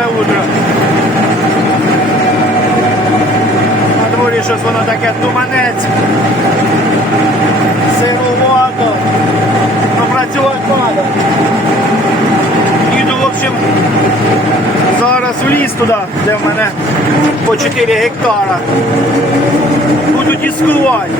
Добре утро. На дворі щось воно таке туманець. Сирувато. Ну, працювати треба. Їду, в общем, зараз в ліс туди, де в мене по 4 гектара. Буду дискувати.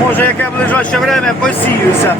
Може, яке ближайше время посіюся.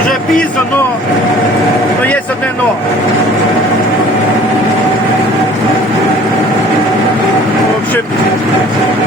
Уже пізно, но, но є одне но.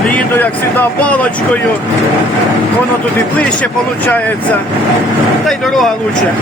В їду, як завжди, палочкою. Воно туди ближче виходить. Та й дорога лучше.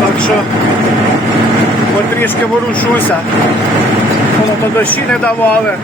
Так що потрішки ворушуся. Воно то дощі не давали.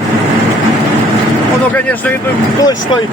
Воно, звісно, і дощ той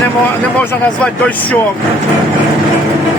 не, не можна назвати дощом.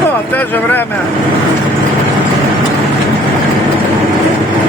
Ну, а в те же время.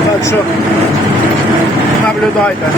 Так що наблюдайте.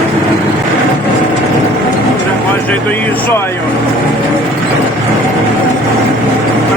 Майже доїжджаю.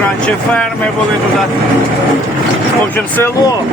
Раніше ферми були туди. В общем, село.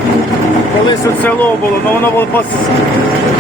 Колись тут село було, але воно було пос...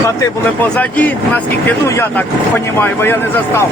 хати були позаді, наскільки, ну я так розумію, бо я не застав.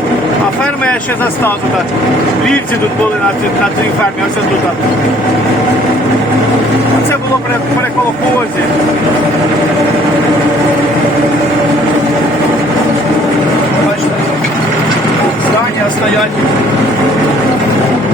А ферми я ще застав тут. Вівці тут були на цій, на цій фермі, ось тут. Це було при, при колхозі. Бачите, здання стоять.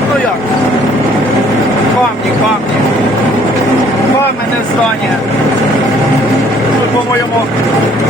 Ну як? Камні, камні. Каменне здання. Тут, по-моєму,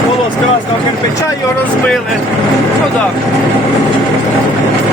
було з красного кирпича, його розбили. Ну так.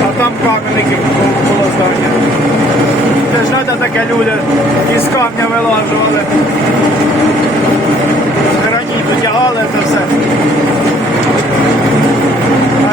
А там кам'яники було здання. Це ж треба таке люди із камня вилажували. Граніту тягали це все.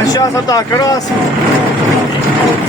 А зараз отак раз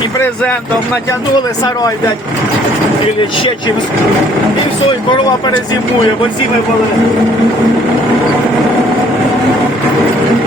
і презентом натягнули сарой, блядь, или ще чимось. І все, і корова перезимує, бо зими були.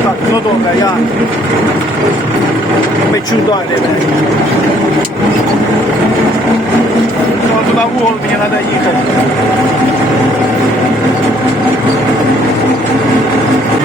Так, ну добре, я мечу далі. блядь. Туди в угол мені треба їхати.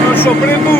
Ну що, прибув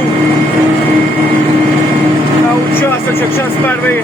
на участочок, зараз перший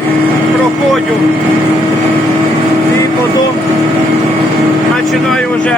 проходжу. І потім починаю вже,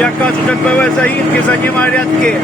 як кажуть, НПВ загінки, займаю рядки.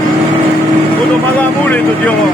Буду маламулі тут його.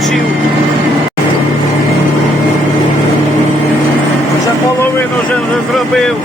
Печів. Вже половину вже, зробив.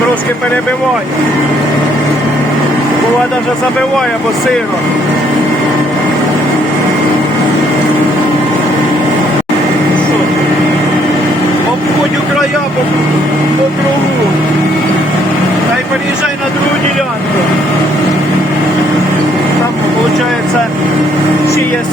Трошки перебиває. Буває навіть забиває, бо сиро. Обходю края по, по кругу. Та й переїжджай на другу ділянку. Там, виходить, ще є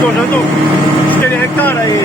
теж, ну, 4 гектара і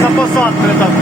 за посадкою там.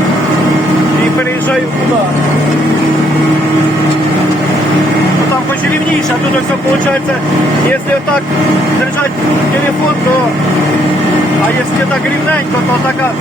І переїжджаю туди. Ну, там хоч і рівніше, а тут все виходить, якщо так держать телефон, то а якщо так рівненько, то така.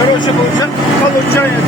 Коротше, виходить,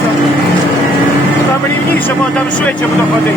там рівніше, бо там швидше буду ходити.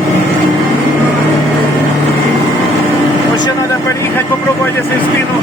Ось ще треба переїхати, попробувати, якщо в спину.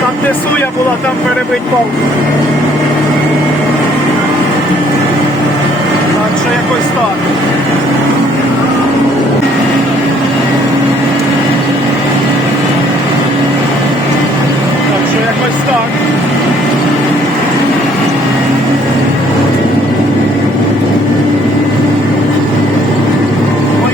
Там, де суя була, там перебить палку.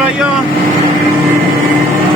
края.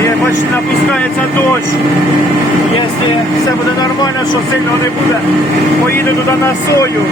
І бачите, напускається дощ. Якщо все будет нормально, що сильно не буде, поїду туди на сою.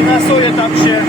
І на сою там ще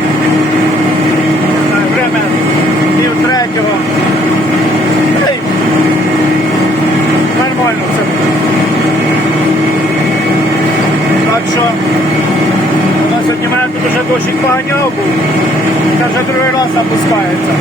другий раз опускається.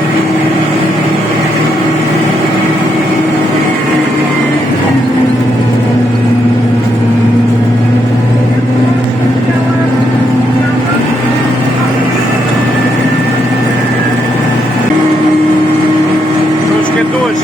Трошки дощ.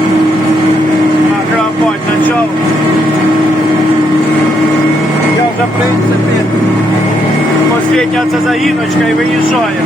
Накрапать почав. Я вже, в принципі, Последня це загіночка і виїжджає.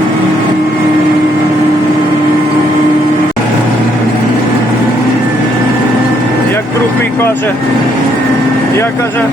Каже, я каже,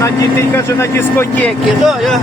на дітей каже на дискотеки. Да, я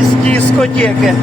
із дискотеки.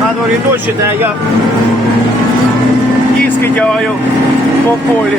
На дворі дощ іде, я диски тягаю по полі.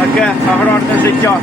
Таке аграрне життя.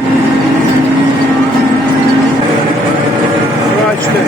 Бачите.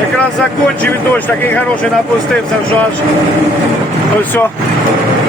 Якраз закончив і дощ, такий хороший напустився, що аж ну все.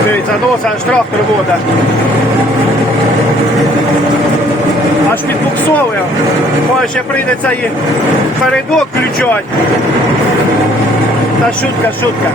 Дивіться, носа аж трактор вода. Аж підбуксовує. Може ще прийдеться і передок включати. Та шутка, шутка.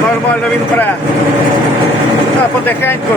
Нормально він пре. Та потихеньку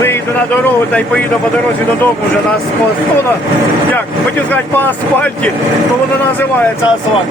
виїду на дорогу та й поїду по дорозі додому вже на асфальт. Ну, як, хотів сказати по асфальті, то воно називається асфальт.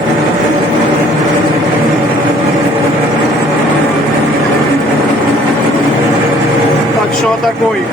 Так що такий.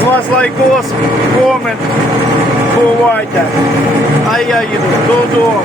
З вас лайкос, комент, бувайте. А я їду додому.